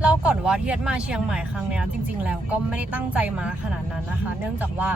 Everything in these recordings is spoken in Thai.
เล่าก่อนว่าที่เอิร์ธมาเชียงใหม่ครั้งเนี้ยจริง ๆ แล้วก็ไม่ได้ตั้งใจมาขนาดนั้นนะคะ เนื่องจากว่า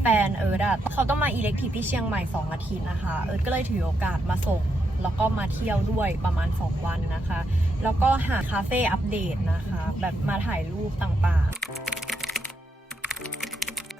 แฟนเอิร์ดอะเขาต้องมาอิเล็กทีที่เชียงใหม่ 2 อาทิตย์นะคะ เอิร์ดก็เลยถือโอกาสมาส่ง แล้วก็มาเที่ยวด้วยประมาณ 2 วันนะคะ แล้วก็หาคาเฟ่อัปเดตนะคะ แบบมาถ่ายรูปต่างๆ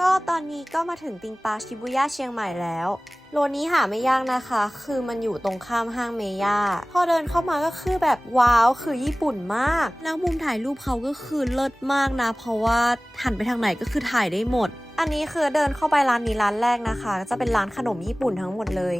ก็ตอนนี้ก็มาถึงติงปาชิบุย่าเชียงใหม่แล้วโลนี้หาไม่ยากนะคะ คือมันอยู่ตรงข้ามห้างเมย่า พอเดินเข้ามาก็คือแบบว้าว คือญี่ปุ่นมาก แล้วมุมถ่ายรูปเขาก็คือเลิศมากนะ เพราะว่าหันไปทางไหนก็คือถ่ายได้หมด อันนี้คือเดินเข้าไปร้านนี้ร้านแรกนะคะ จะเป็นร้านขนมญี่ปุ่นทั้งหมดเลย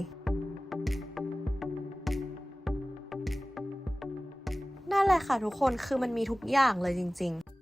นั่นแหละค่ะทุกคน คือมันมีทุกอย่างเลยจริง ๆ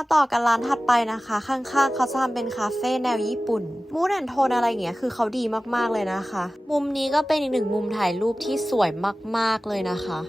มาต่อกันร้านถัดไปนะคะ ข้างๆเขาจะทำเป็นคาเฟ่แนวญี่ปุ่น มูดแอนโทนอะไรอย่างเงี้ยคือเขาดีมากๆเลยนะคะ มุมนี้ก็เป็นอีกหนึ่งมุมถ่ายรูปที่สวยมากๆเลยนะคะ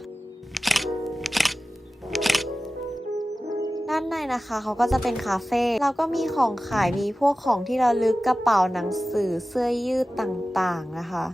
ด้านในนะคะเขาก็จะเป็นคาเฟ่แล้วก็มีของขายมีพวกของที่ระลึกกระเป๋าหนังสือเสื้อยืดต่างๆนะคะ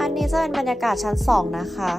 อันนี้จะเป็นบรรยากาศชั้นสองนะคะ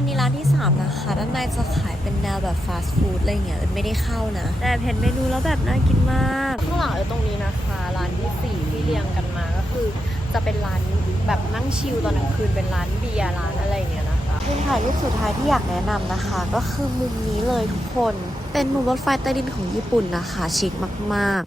อันนี้ร้านที่ 3 นะคะด้านในจะขายเป็นแนวแบบฟาสต์ฟู้ดอะไรเงี้ยเอิญไม่ได้เข้านะ แต่เห็นเมนูแล้วแบบน่ากินมากข้างหลังเออตรงนี้นะคะร้านที่สี่ที่เรียงกันมาก็คือ จะเป็นร้านแบบนั่งชิลตอนกลางคืนเป็นร้านเบียร์ร้านอะไรอย่างเงี้ยนะคะมุมถ่ายรูปสุดท้ายที่อยากแนะนำนะคะ ก็คือมุมนี้เลยทุกคน เป็นมุมรถไฟใต้ดินของญี่ปุ่นนะคะชิคมาก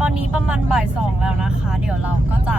ตอนนี้ประมาณบ่ายสองแล้วนะคะ เดี๋ยวเราก็จะ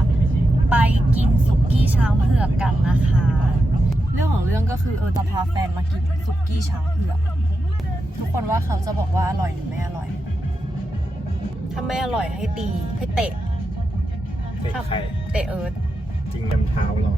ไปกินสุกี้ ช้างเผือกกันนะคะ เรื่องของเรื่องก็คือเออจะพาแฟนมากินสุกี้ช้างเผือก ทุกคนว่าเขาจะบอกว่าอร่อยหรือไม่อร่อย ถ้าไม่อร่อยให้ตีให้เตะเตะไข่เตะเอิร์ธจริงน้ำเท้าหรอ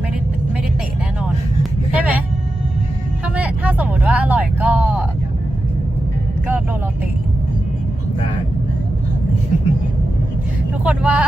ไม่ได้ไม่ได้เตะแน่นอนใช่ไหมถ้าไม่ถ้าสมมติว่าอร่อยก็ ก็โดนเราเตะได้ ทุกคนว่า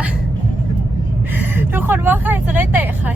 ทุกคนว่าใครจะได้เตะใคร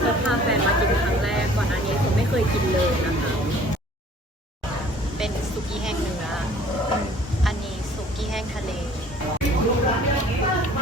เราพาแฟนมากินครั้งแรกก่อนหน้านี้ผมไม่เคยกินเลยนะคะ เป็นสุกี้แห้งเนื้อ อันนี้สุกี้แห้งทะเลอร่อยม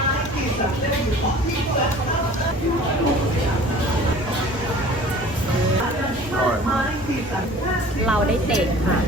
ากเราได้เตะค่ะ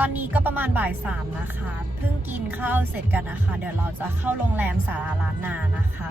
ตอนนี้ก็ประมาณบ่ายสามนะคะ เพิ่งกินข้าวเสร็จกันนะคะ เดี๋ยวเราจะเข้าโรงแรมสาราล้านนานะคะ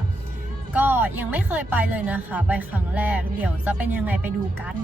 ก็ยังไม่เคยไปเลยนะคะ ไปครั้งแรก เดี๋ยวจะเป็นยังไงไปดูกัน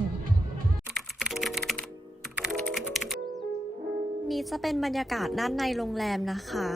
นี่จะเป็นบรรยากาศด้านในโรงแรมนะคะ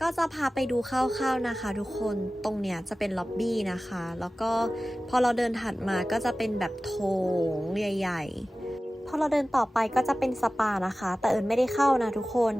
ก็จะพาไปดูคร่าวๆนะคะ ทุกคน ตรงเนี้ยจะเป็นล็อบบี้นะคะ แล้วก็พอเราเดินถัดมาก็จะเป็นแบบโถงใหญ่ๆ พอเราเดินต่อไปก็จะเป็นสปานะคะ แต่เอิญไม่ได้เข้านะทุกคน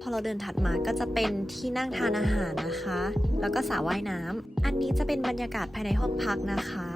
พอเราเดินถัดมาก็จะเป็นที่นั่งทานอาหารนะคะ แล้วก็สระว่ายน้ำอันนี้จะเป็นบรรยากาศภายในห้องพักนะคะ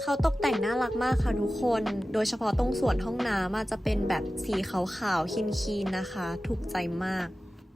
เขาตกแต่งน่ารักมากค่ะทุกคน โดยเฉพาะตรงส่วนห้องน้ำอะจะเป็นแบบสีขาวๆคีนๆนะคะ ถูกใจมาก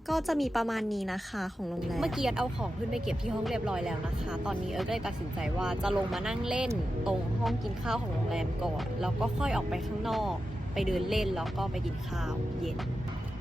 ก็จะมีประมาณนี้นะคะของโรงแรม เมื่อกี้เอาของขึ้นไปเก็บที่ห้องเรียบร้อยแล้วนะคะ ตอนนี้เอิร์ก็เลยตัดสินใจว่าจะลงมานั่งเล่นตรงห้องกินข้าวของโรงแรมก่อน แล้วก็ค่อยออกไปข้างนอก ไปเดินเล่นแล้วก็ไปกินข้าวเย็น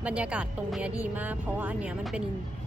บรรยากาศตรงนี้ดีมาก เพราะว่าอันเนี้ยมันเป็น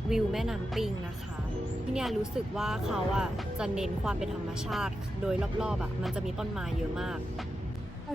วิวแม่น้ำปิงนะคะ ที่เนี่ยรู้สึกว่าเขาอะจะเน้นความเป็นธรรมชาติ โดยรอบๆอะมันจะมีต้นไม้เยอะมาก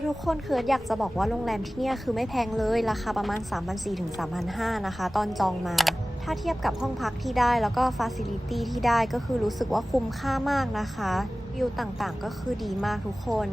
ทุกคนคืออยากจะบอกว่าโรงแรมที่เนี่ยคือไม่แพงเลยราคาประมาณ 3,400ถึง3,500นะคะ ตอนจองมา ถ้าเทียบกับห้องพักที่ได้แล้วก็ฟ a ซิลิตี้ที่ได้ก็คือรู้สึกว่าคุ้มค่ามากนะคะวิวต่างๆก็คือดีมากทุกคน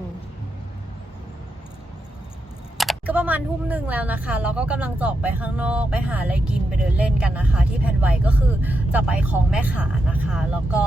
ก็ประมาณทุ่มหนึ่งแล้วนะคะแล้วก็กำลังจะออกไปข้างนอกไปหาอะไรกินไปเดินเล่นกันนะคะ ที่แผนไวก็คือจะไปคลองแม่ขานะคะ แล้วก็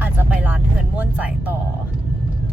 อาจจะไปร้านเฮือนม่วนใจต่อ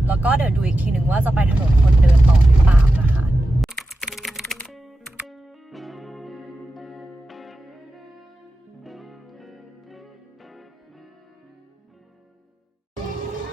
แล้วก็เดี๋ยวดูอีกทีหนึ่งว่าจะไปถนนคนเดินต่อหรือเปล่านะคะ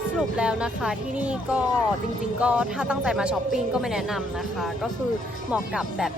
สรุปแล้วนะคะที่นี่ก็จริงๆ ก็ถ้าตั้งใจมาช้อปปิ้งก็ไม่แนะนำนะคะ ก็คือ เหมาะกับแบบ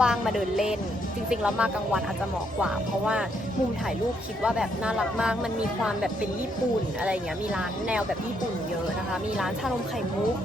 ว่างๆมาเดินเล่น จริงๆแล้วมากลางวันอาจจะเหมาะกว่า เพราะว่ามุมถ่ายรูปคิดว่าแบบน่ารักมาก มันมีความแบบเป็นญี่ปุ่นอะไรอย่างเงี้ยมีร้านแนวแบบญี่ปุ่นเยอะนะคะ มีร้านชานมไข่มุก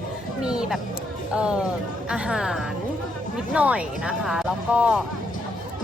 มีแบบเอ่ออาหารนิดหน่อยนะคะ แล้วก็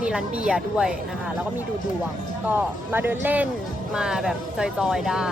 มีร้านเบียร์ด้วยนะคะ แล้วก็มีดูดวง ก็มาเดินเล่นมาแบบจอยๆได้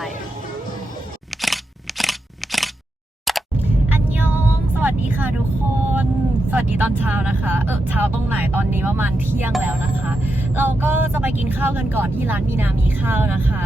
สวัสดีตอนเช้านะคะ เออเช้าตรงไหนตอนนี้ประมาณเที่ยงแล้วนะคะ เราก็จะไปกินข้าวกันก่อนที่ร้านมีนามีข้าวนะคะ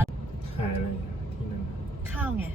ขายอะไรที่นั่นข้าวไง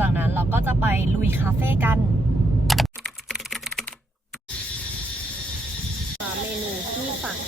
จากนั้นเราก็จะไปลุยคาเฟ่กันเมนูที่สั่ง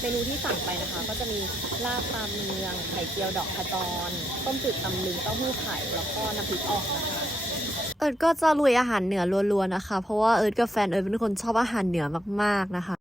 เมนูที่สั่งไปนะคะ ก็จะมีลาบปลาเมืองไข่เจียวดอกขจรต้มจืดตำลึงเต้าหู้ไข่แล้วก็น้ำพริกอ่องนะคะเอิร์ดก็จะลุยอาหารเหนือรัวนๆนะคะ เพราะว่าเอิร์ดกับแฟนเอิร์ดเป็นคนชอบอาหารเหนือมากๆนะคะ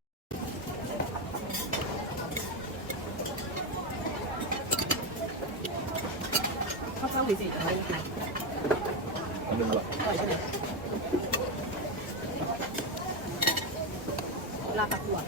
ข้าวเจ้าหรือสิอะไรไข่ไม่รู้อะอร่อยใช่ไหมลาบตะกั่ว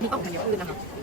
นี่ต้องทำอย่างอื่นนะคะ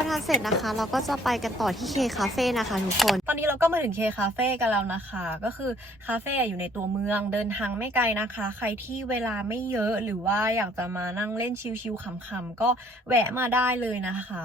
อทานเสร็จนะคะ เราก็จะไปกันต่อที่เคคาเฟ่นะคะทุกคน ตอนนี้เราก็มาถึงเคคาเฟ่กันแล้วนะคะ ก็คือคาเฟ่อยู่ในตัวเมืองเดินทางไม่ไกลนะคะ ใครที่เวลาไม่เยอะหรือว่าอยากจะมานั่งเล่นชิลๆขำๆก็แวะมาได้เลยนะคะ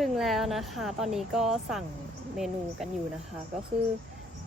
ถึงแล้วนะคะ ตอนนี้ก็สั่งเมนูกันอยู่นะคะ ก็คือ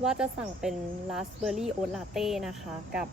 ว่าจะสั่งเป็นราสเบอร์รี่โอ๊ตลาเต้นะคะ กับ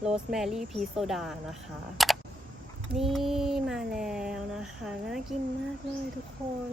โรสแมรี่พีโซดานะคะ นี่มาแล้วนะคะ น่ากินมากเลยทุกคน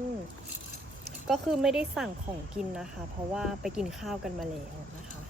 ก็คือไม่ได้สั่งของกินนะคะ เพราะว่าไปกินข้าวกันมาแล้วนะคะ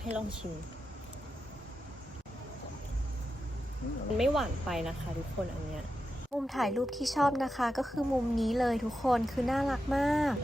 ให้ลองชิมมันไม่หวานไปนะคะทุกคนอันเนี้ย มุมถ่ายรูปที่ชอบนะคะ ก็คือมุมนี้เลยทุกคนคือน่ารักมาก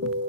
ทุ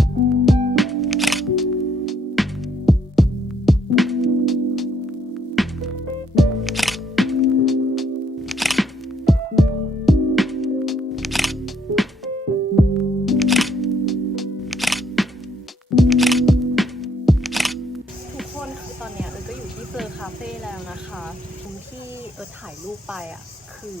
เอิร์ธถ่ายรูปไปอะคือ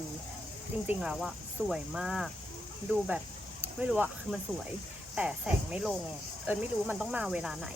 จริงๆแล้วอะสวยมาก ดูแบบไม่รู้อะคือมันสวย แต่แสงไม่ลง เอิร์ธไม่รู้มันต้องมาเวลาไหน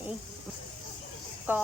ก็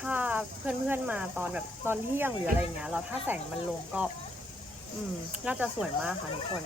ถ้าเพื่อนๆมาตอนแบบตอนเที่ยงหรืออะไรเงี้ยแล้วถ้าแสงมันลงก็ อืม น่าจะสวยมากค่ะทุกคน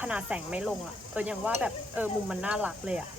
ขนาดแสงไม่ลงอะเออยังว่าแบบเออมุมมันน่ารักเลยอะ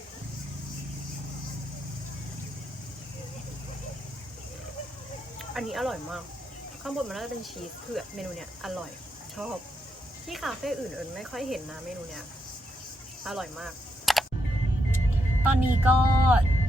อันนี้อร่อยมาก ข้างบนมันน่าจะเป็นชีสเผือกเมนูเนี้ยอร่อยชอบ ที่คาเฟ่อื่นเอิญไม่ค่อยเห็นนะเมนูเนี้ยอร่อยมาก ตอนนี้ก็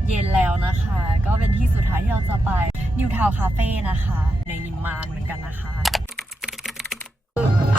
เย็นแล้วนะคะ ก็เป็นที่สุดท้ายที่เราจะไปนิวทาวคาเฟ่นะคะ ในนิมมานเหมือนกันนะคะ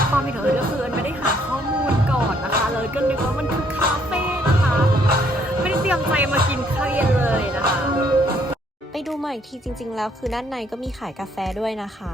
ความเป็นของเอิญก็คือเอิญไม่ได้หาข้อมูลก่อนนะคะ เลยก็นึกว่ามันคือคาเฟ่นะคะ ไม่ได้เตรียมใจมากินข้าวเย็น ดูมาอีกทีจริง ๆ แล้วคือด้านในก็มีขายกาแฟด้วยนะคะ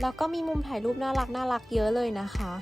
แล้วก็มีมุมถ่ายรูปน่ารักน่ารักเยอะเลยนะคะ